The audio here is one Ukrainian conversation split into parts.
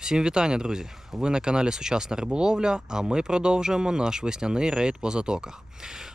Всім вітання, друзі! Ви на каналі Сучасна риболовля, а ми продовжуємо наш весняний рейд по затоках.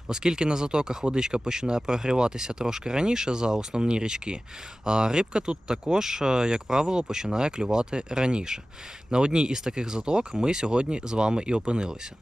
Оскільки на затоках водичка починає прогріватися трошки раніше за основні річки, а рибка тут також, е, як правило, починає клювати раніше. На одній із таких заток ми сьогодні з вами і опинилися.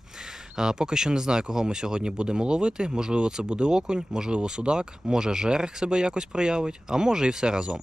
Поки що не знаю, кого ми сьогодні будемо ловити. Можливо, це буде окунь, можливо, судак, може жерех себе якось проявить, а може і все разом.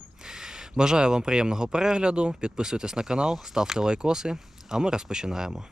Бажаю вам приємного перегляду, підписуйтесь на канал, ставте лайкоси, а ми розпочинаємо.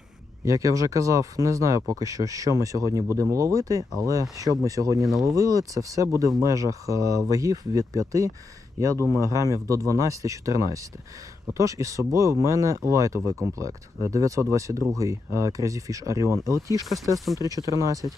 Як я вже казав, не знаю поки що, що ми сьогодні будемо ловити, але що б ми сьогодні наловили, це все буде в межах е, вагів від 5, я думаю, грамів до 12-14. Отож, із собою в мене лайтовий комплект. Е, 922 е, Crazy Fish Orion LT з тестом 314,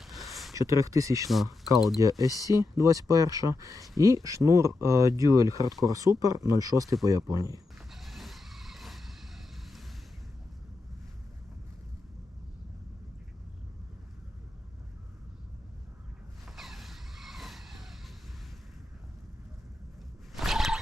4000 Caldia SC 21 і шнур Dual Hardcore Super 06 по Японії.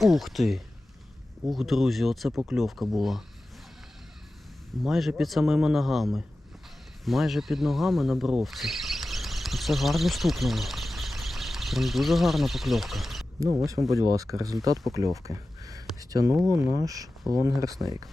Ух ти! Ух, друзі, оце покльовка була. Майже під самими ногами. Майже під ногами на бровці. Це гарно стукнуло. Прям дуже гарна покльовка. Ну ось вам, будь ласка, результат покльовки. Стягнуло наш лонгер снейк.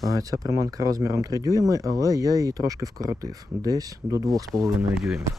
Ця приманка розміром 3 дюйми, але я її трошки вкоротив, десь до 2,5 дюймів.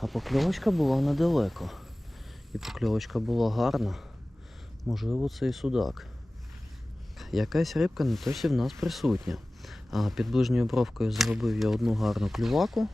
А покльовочка була недалеко. І покльовочка була гарна. Можливо, це і судак. Якась рибка на тосі в нас присутня. Під ближньою бровкою зробив я одну гарну клюваку.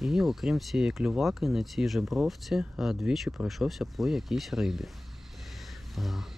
І окрім цієї клюваки, на цій же бровці двічі пройшовся по якійсь рибі.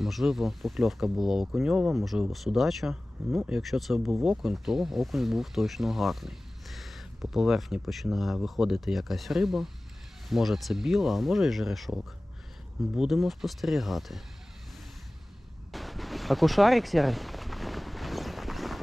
Можливо, покльовка була окуньова, можливо, судача. Ну, якщо це був окунь, то окунь був точно гарний. По поверхні починає виходити якась риба. Може це біла, а може і жерешок. Будемо спостерігати. А кушарик сірий?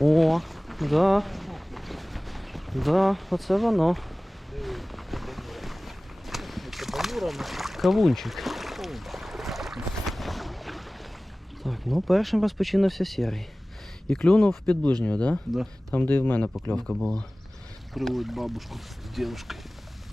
О, да. Да, оце воно. Кавунчик. Так, ну першим розпочинався сірий. І клюнув під ближньою, да? Да. Там, де і в мене покльовка була. Приводит бабушку с девушкой.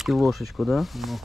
Кілошечку, да? Ну,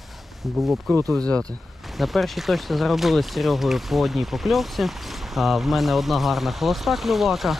Було б круто взяти. На першій точці заробили з Серегою по одній покльовці. А, в мене одна гарна холоста клювака.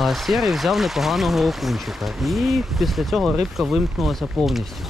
А Сірий взяв непоганого окунчика. І після цього рибка вимкнулася повністю.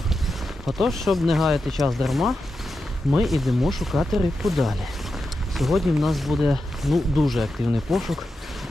Отож, щоб не гаяти час дарма, ми йдемо шукати рибку далі. Сьогодні в нас буде ну, дуже активний пошук.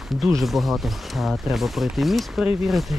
Дуже багато а, треба пройти місць перевірити.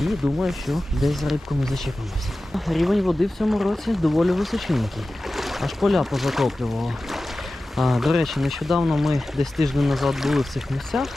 І думаю, що десь за рибку ми зачепимося. Рівень води в цьому році доволі височенький. Аж поля позатоплювало. А, до речі, нещодавно ми десь тиждень назад були в цих місцях,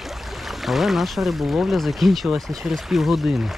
але наша риболовля закінчилася через півгодини.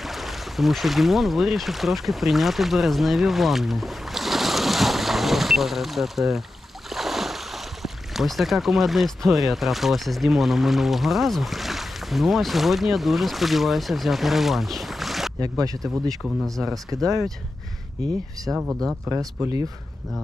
Тому що Дімон вирішив трошки прийняти березневі ванну. Ось така кумедна історія трапилася з Дімоном минулого разу. Ну а сьогодні я дуже сподіваюся взяти реванш. Як бачите, водичку в нас зараз кидають і вся вода пре з полів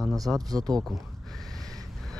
назад в затоку.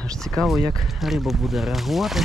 Аж цікаво, як риба буде реагувати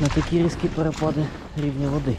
на такі різкі перепади рівня води.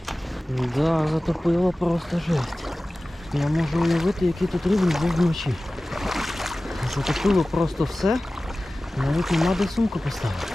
Да, затопило просто жесть. Я можу уявити, який тут рівень був вночі. Затопило просто все, навіть нема де сумку поставити.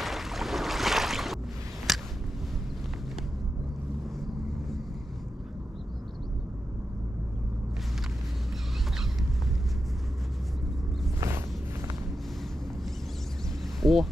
О!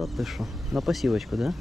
Та ти що? На посівочку, да?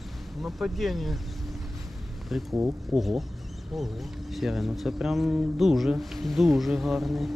нападение. Прикол. Ого. Ого. Сірий, ну це прям дуже, дуже гарний.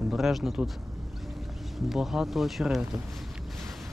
Обережно тут багато очерету.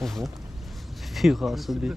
Ого. Фіга собі.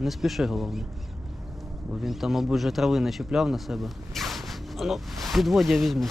Не спіши головне. Бо він там, мабуть, вже трави начіпляв на себе. А ну, підводь я візьму.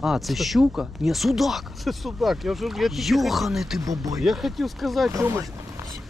А, це щука? Ні, судак! Це судак, я вже я тільки Йоханий ти бабой! Я хотів сказати, Тьома,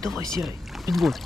Давай, сірий, підводь.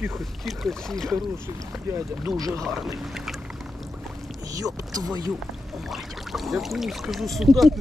Тихо, тихо, сей хороший дядя. Дуже гарний. Йоп твою мать. Я кому скажу сюда,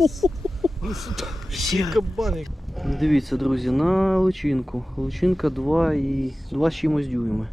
ну кабаник. Дивіться, друзі, на личинку. Личинка 2 і 2 з чимось дюйми.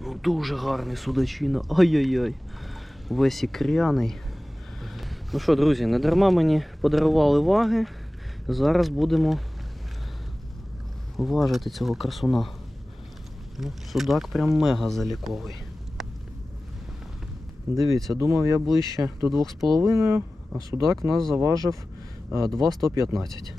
Ну дуже гарний судачина. Ай-яй-яй. Весь ікряний. Ну що, друзі, не дарма мені подарували ваги. Зараз будемо важити цього красуна. Ну, судак прям мега заліковий. Дивіться, думав я ближче до 2,5, а судак в нас заважив е, 2,115.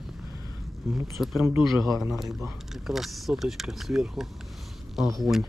Ну, це прям дуже гарна риба. Якраз соточка зверху. Огонь.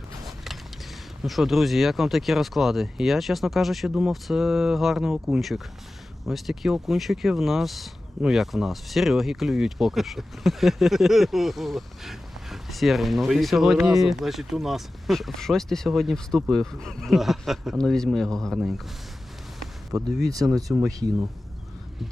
Ну що, друзі, як вам такі розклади? Я, чесно кажучи, думав, це гарний окунчик. Ось такі окунчики в нас. Ну як в нас, в Серегі клюють поки що. Сірий, ну ти сьогодні. разом, значить у нас. В щось ти сьогодні вступив. Да. А ну візьми його гарненько. Подивіться на цю махіну.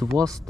200.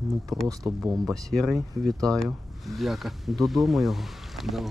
Ну просто бомба. Сірий, вітаю. Дяка. Додому його. Давай.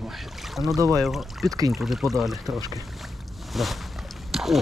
А ну давай його підкинь туди подалі трошки. Да. О!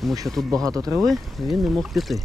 Тому що тут багато трави, він не мог піти.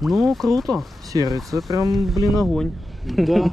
Ну, круто, сірий, це прям, блін, огонь. Да.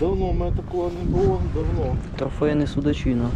Давно у мене такого не було, давно. Трофейний судачина.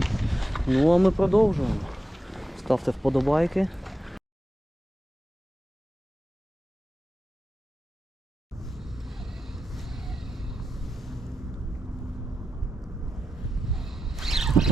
Ну, а ми продовжуємо. Ставте вподобайки.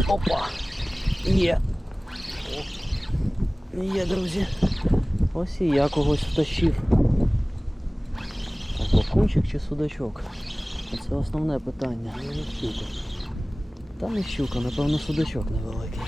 Опа! Є! Є, друзі. Ось і я когось втащив. Так, окунчик чи судачок? Це основне питання. Не щука. Та не щука, напевно, судачок невеликий.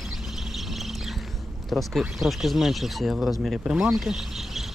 Трошки, трошки зменшився я в розмірі приманки.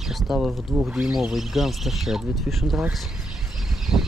Поставив двохдюймовий Gunsta Shed від Fish and Racks.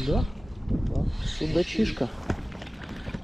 Да, да, судачишка.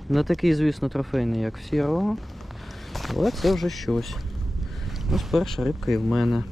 Не такий, звісно, трофейний, як в сірого. Але це вже щось. Ось перша рибка і в мене.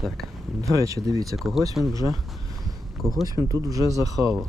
Так, до речі, дивіться, когось він вже. Когось він тут вже захавав.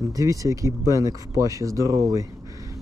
Дивіться, який беник в пащі здоровий.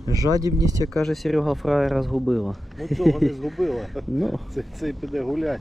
Жадібність, як каже Серега Фраєра, згубила. Ну цього не згубила. Ну, Це, цей піде гулять.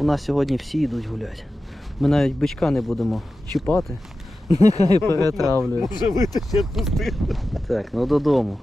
у нас сьогодні всі йдуть гуляти. Ми навіть бичка не будемо чіпати. Нехай перетравлює. Може витащить пустити. Так, ну додому.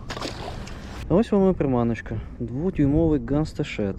Ось вам і приманочка. Дводюймовий Gunsta Shed.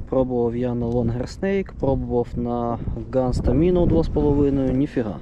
Пробував я на Longer Snake, пробував на Gunsta Minnow 2,5, ніфіга.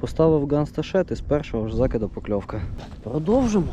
Поставив Gunsta Shed і з першого ж закиду покльовка. Продовжимо.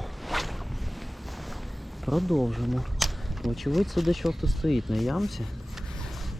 Продовжимо. Вочевидь, судачок тут стоїть на ямці.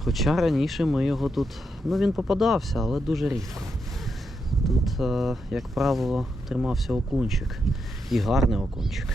Хоча раніше ми його тут. Ну він попадався, але дуже рідко. Тут, е, як правило, тримався окунчик. І гарний окунчик.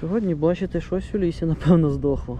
Сьогодні, бачите, щось у лісі, напевно, здохло.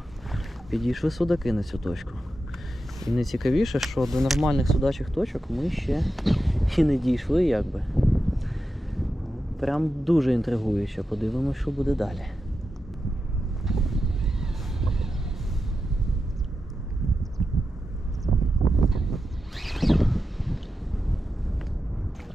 Підійшли судаки на цю точку. І найцікавіше, що до нормальних судачих точок ми ще і не дійшли, якби. Прям дуже інтригуюче. Подивимось, що буде далі.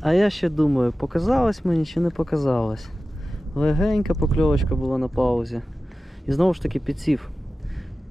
А я ще думаю, показалось мені чи не показалось. Легенька покльовочка була на паузі. І знову ж таки підсів.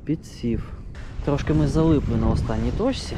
Підсів. Трошки ми залипли на останній точці,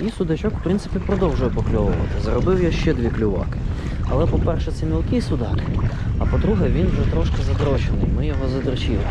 і судачок, в принципі, продовжує покльовувати. Заробив я ще дві клюваки. Але, по-перше, це мілкий судак, а по-друге, він вже трошки задрочений. Ми його задрочили.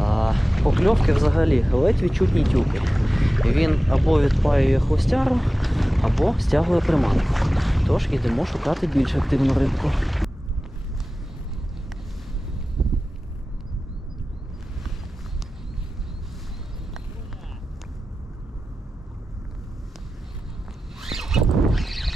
А покльовки взагалі ледь відчутні тюки. Він або відпаює хвостяру, або стягує приманку. Тож ідемо шукати більш активну рибку.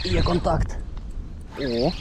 Є контакт. О.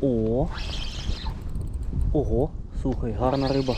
О. Ого, слухай, гарна риба.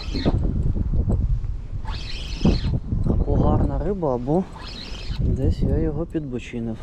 Або гарна риба, або десь я його підбочинив.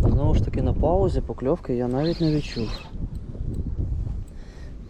Знову ж таки на паузі покльовки я навіть не відчув.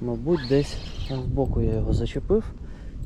Мабуть, десь збоку я його зачепив.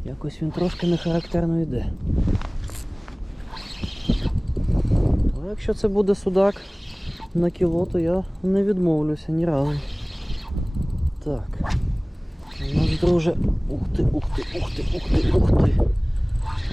Якось він трошки нехарактерно йде. Але якщо це буде судак на кіло, то я не відмовлюся ні разу. Так. Наш друже. Ух ти, ух ти, ух ти, ух ти, ух ти.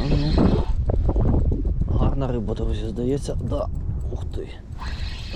Ну. Гарна риба, друзі, здається. Да. Ух ти.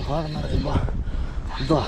Гарна риба. Да.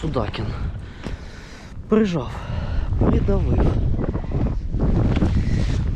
Судакін. Прижав. Придавив.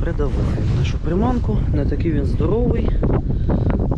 Придавив нашу приманку. Не такий він здоровий.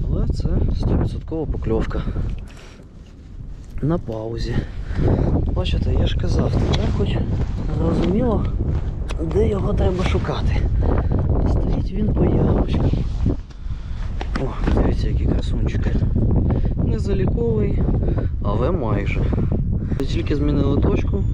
Але це 100% покльовка. На паузі. Бачите, я ж казав, тепер хоч зрозуміло, де його треба шукати. Стоїть він по ямочкам. О, дивіться, які красунчики. Не заліковий, але майже. Тільки змінили точку,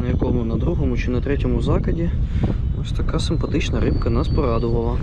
на якому на другому чи на третьому закиді. Ось така симпатична рибка нас порадувала.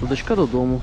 Судачка додому.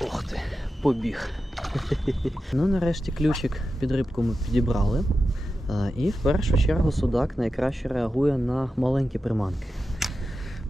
Ох ти, побіг. Ну, нарешті ключик під рибку ми підібрали. І в першу чергу судак найкраще реагує на маленькі приманки.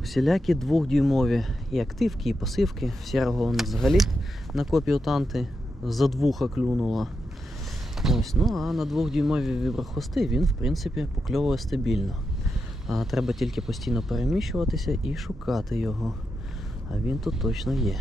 Усілякі двохдюймові і активки, і пасивки. Сірого взагалі на копіотанти за двуха клюнула. Ось, ну а на двохдюймові віброхвости він в принципі покльовує стабільно. А, треба тільки постійно переміщуватися і шукати його. А він тут точно є.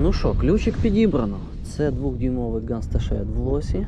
Ну що, ключик підібрано. Це двохдюймовий гансташет в лосі.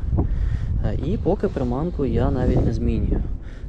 Е, І поки приманку я навіть не змінюю.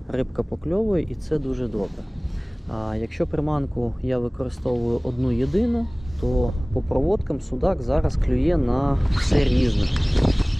Рибка покльовує і це дуже добре. А якщо приманку я використовую одну єдину, то по проводкам судак зараз клює на все різне.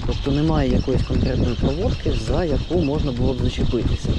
Тобто немає якоїсь конкретної проводки, за яку можна було б зачепитися.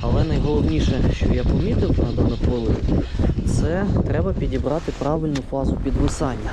Але найголовніше, що я помітив на дану хвилину, це треба підібрати правильну фазу підвисання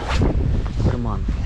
приманки.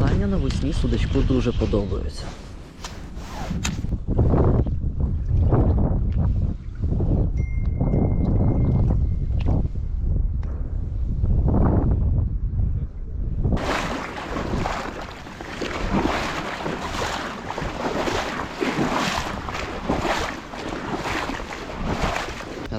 От навесні судачку дуже подобається.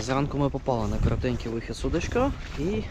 Зранку ми попали на коротенький вихід судачка і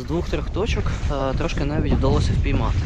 з двох-трьох точок е, трошки навіть вдалося впіймати.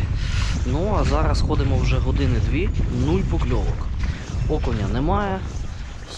Ну а зараз ходимо вже години-дві, нуль покльовок. Окуня немає.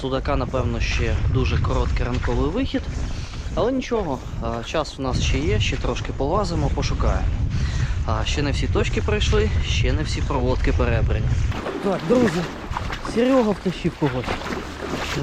Судака, напевно, ще дуже короткий ранковий вихід. Але нічого, час у нас ще є, ще трошки полазимо, пошукаємо. А ще не всі точки пройшли, ще не всі проводки перебрані. Так, друзі, Серега втащив когось.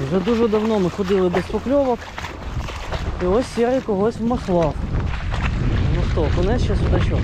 Вже дуже давно ми ходили без покльовок. І ось сірий когось вмахлав. Ну хто, конець судачок?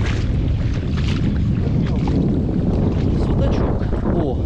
Судачок. О,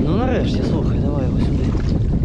ну нарешті, слухай, давай його сюди.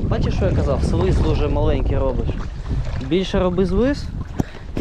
Бачиш, що я казав, свис дуже маленький робиш. Більше роби звис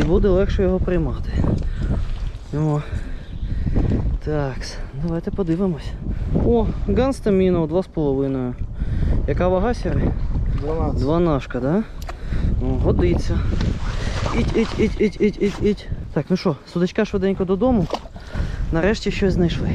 і буде легше його приймати. О. Так, давайте подивимось. О, ганстаміно 2,5. Яка вага сірий? 12. Дванашка, да? О, годиться. Іть, іть, іть, іть, іть, іть, іть. Так, ну що, судачка швиденько додому. Нарешті щось знайшли.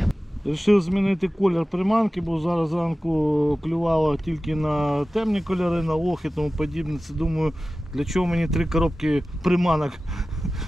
Рішив змінити колір приманки, бо зараз зранку клювало тільки на темні кольори, на лох і тому подібне. Це думаю, для чого мені три коробки приманок.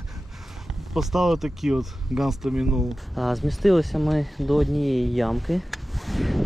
Поставив такі от ганстамінову. А, змістилися ми до однієї ямки.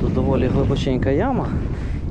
Тут доволі глибоченька яма.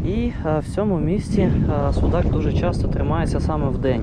І в цьому місці судак дуже часто тримається саме в день.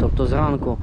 Тобто зранку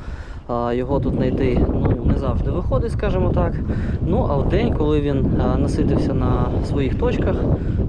а, його тут знайти ну, не завжди виходить, скажімо так. Ну а в день, коли він а, наситився на своїх точках,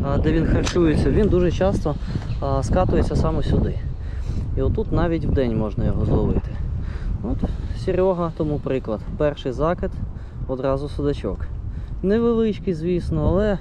а, де він харчується, він дуже часто а, скатується саме сюди. І отут навіть в день можна його зловити. От Серега, тому приклад. Перший закид, одразу судачок. Невеличкий, звісно, але,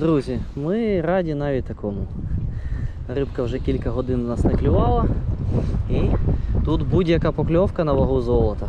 друзі, ми раді навіть такому. Рибка вже кілька годин у нас не клювала. І тут будь-яка покльовка на вагу золота.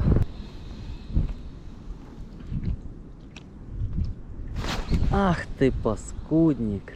Ах ти паскудник.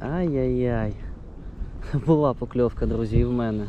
Ай-яй-яй. Була покльовка, друзі, в мене.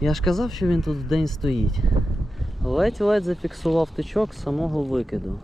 Я ж казав, що він тут вдень стоїть. Ледь-ледь зафіксував тичок з самого викиду.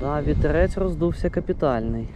Да, вітерець роздувся капітальний.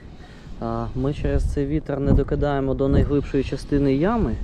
А ми через цей вітер не докидаємо до найглибшої частини ями.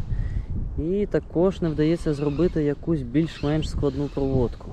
І також не вдається зробити якусь більш-менш складну проводку.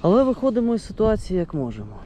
Але виходимо із ситуації як можемо.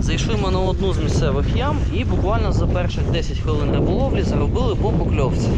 Зайшли ми на одну з місцевих ям і буквально за перших 10 хвилин риболовлі заробили по покльовці.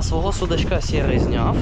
Свого судачка сірий зняв,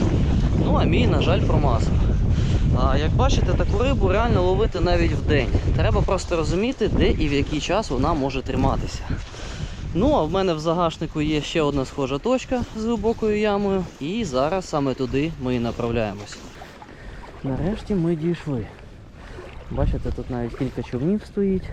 ну а мій, на жаль, промазав. А, як бачите, таку рибу реально ловити навіть в день. Треба просто розуміти, де і в який час вона може триматися. Ну, а в мене в загашнику є ще одна схожа точка з глибокою ямою, і зараз саме туди ми і направляємось. Нарешті ми дійшли. Бачите, тут навіть кілька човнів стоїть.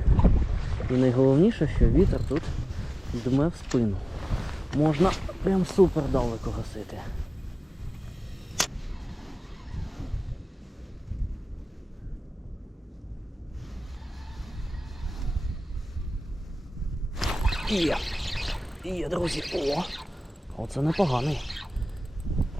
І найголовніше, що вітер тут дме в спину. Можна прям супер далеко гасити. Є! Є, друзі! О! Оце непоганий.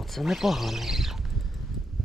Оце непоганий.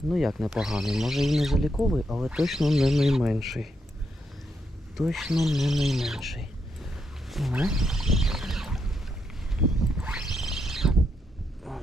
Ну як непоганий, може і не заліковий, але точно не найменший. Точно не найменший. Ага.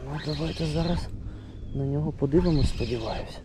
Ну давайте зараз на нього подивимось, сподіваюся.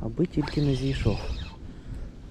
Аби тільки не зійшов.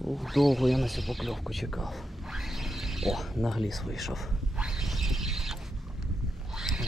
Ух, довго я на цю покльовку чекав. О, на гліс вийшов.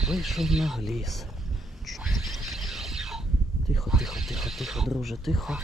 Вийшов на гліс. Тихо, тихо, тихо, тихо, друже, тихо.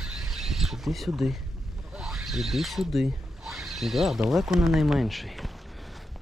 Іди сюди. Іди сюди. Да, далеко не найменший.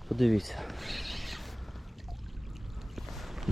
Подивіться.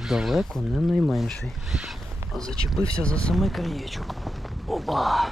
Далеко не найменший. А зачепився за самий краєчок. Опа!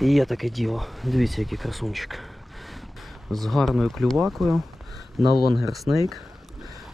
І є таке діло. Дивіться, який красунчик. З гарною клювакою. На лонгерснейк.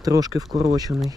Трошки вкорочений.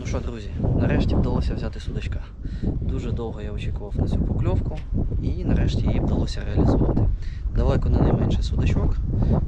Ну що, друзі, нарешті вдалося взяти судачка. Дуже довго я очікував на цю покльовку і нарешті її вдалося реалізувати. Далеко не найменший судачок,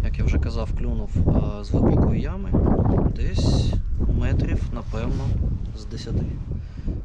як я вже казав, клюнув а, з глибокої ями, десь метрів, напевно, з 10.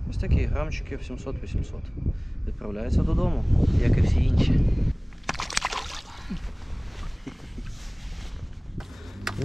Ось такі грамчиків 700-800. Відправляється додому, як і всі інші.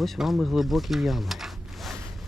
Ось вам і глибокі ями.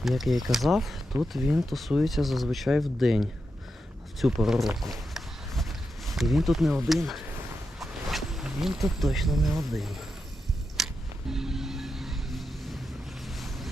Як я і казав, тут він тусується зазвичай в день, в цю пору року. І він тут не один. Він тут точно не один.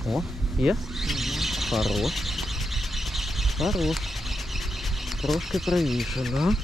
О, є? Хорош. Хорош. Трошки правіше, да?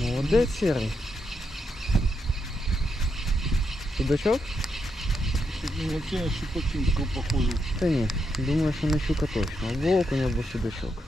Молодець сірий. Судачок? Вообще на щупачинку похоже. Та ні, думаю, що не щука точно. Або окунь, або судачок.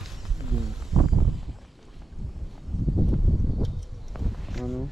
А ну.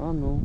А ну.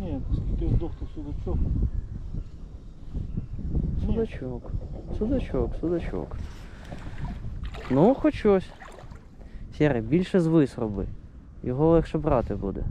Ні, скільки здох, то судачок. Судачок. Судачок, судачок. Ну, хоч щось. Сірий, більше звис роби. Його легше брати буде.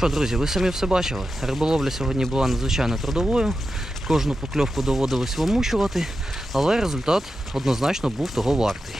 Що, друзі, ви самі все бачили. Риболовля сьогодні була надзвичайно трудовою. Кожну покльовку доводилось вимучувати, але результат однозначно був того вартий.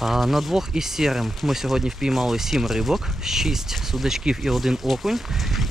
А на двох із сірим ми сьогодні впіймали 7 рибок, 6 судачків і один окунь.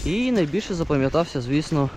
І найбільше запам'ятався, звісно,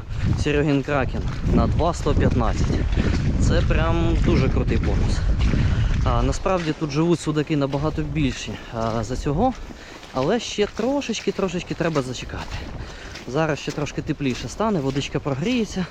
Серегін Кракен на 2,115. Це прям дуже крутий бонус. А, насправді тут живуть судаки набагато більші а, за цього, але ще трошечки, трошечки треба зачекати. Зараз ще трошки тепліше стане, водичка прогріється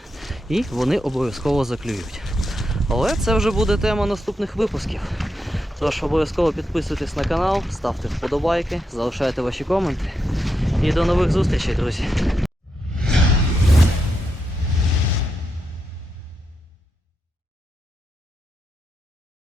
і вони обов'язково заклюють. Але це вже буде тема наступних випусків. Тож обов'язково підписуйтесь на канал, ставте вподобайки, залишайте ваші коменти. І до нових зустрічей, друзі!